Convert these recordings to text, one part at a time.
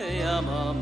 Ayama.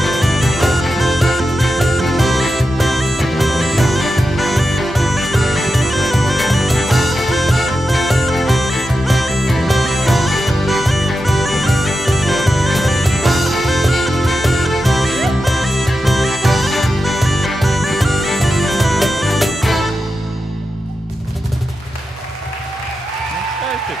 Fantástico.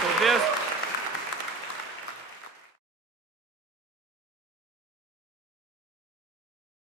Com Deus.